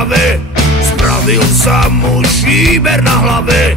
hrave Spravil sa mu šíber na hlave.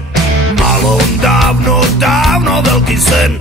Mal on dávno, dávno veľký sen.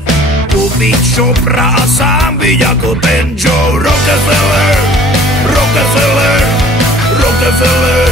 Kúpiť šopra a sám byť ako ten Joe Rockefeller. Rockefeller Rockefeller.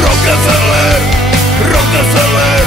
Rockefeller Rockefeller.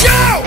Čau!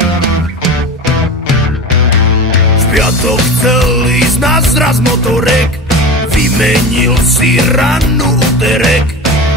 V piatok chcel ísť na zraz motorek Vymenil si rannú úterek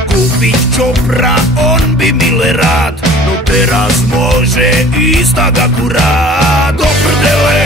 Kúpiť čopra, on by mile rád. No teraz môže ísť tak akurát. Do prdele,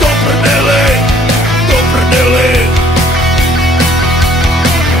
do prdele, do prdele.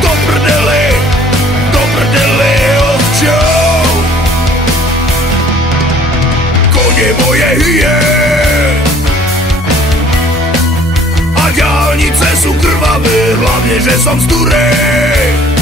Do prdele, do prdele, čau Kone moje hyje A diálnice sú krvavé, hlavne, že som z Turej.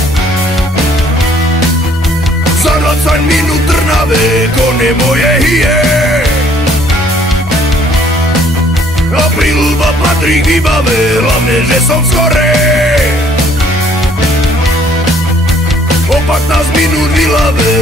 Za 20 minút Trnave, kone moje hije A prilba patrí k výbave, hlavne, že som skore O 15 minút vylave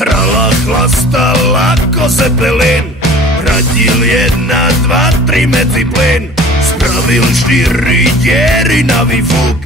Hrala, chlastala ako Zeppelin Radil jedna, dva, tri medzi plyn Spravil štyri diery na výfuk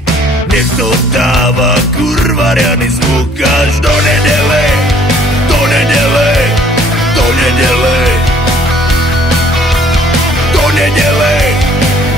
nech to dáva kurva riadny zvuk až do nedele, do nedele, do nedele, do nedele,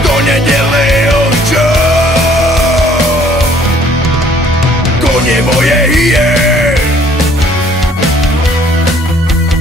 do nedele, oh čo? Kone moje hije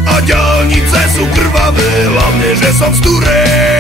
a ďalnice sú krvavé, hlavne, že som z Turej.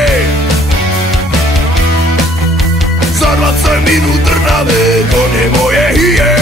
Za 20 minút Trnave, kone moje hije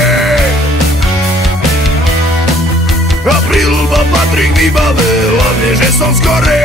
A prilba patrí k výbave, hlavne, že som skore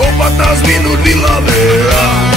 O 15 minút vylave Kone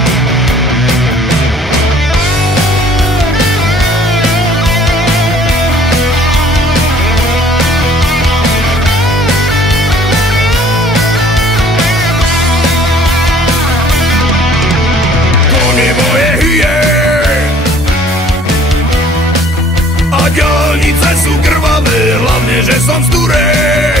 som z Turej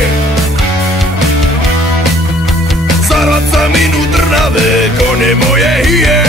Za 20 minút Trnave, kone moje hije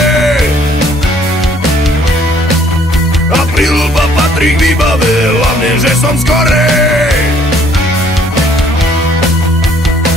A prilba patrí k výbave, hlavne, že som skorej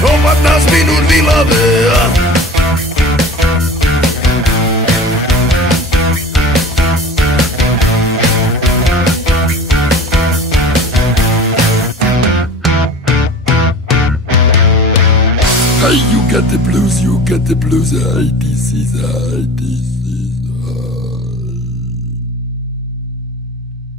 O 15 minút vylave Hey, you got the blues, you got the blues, I this is I.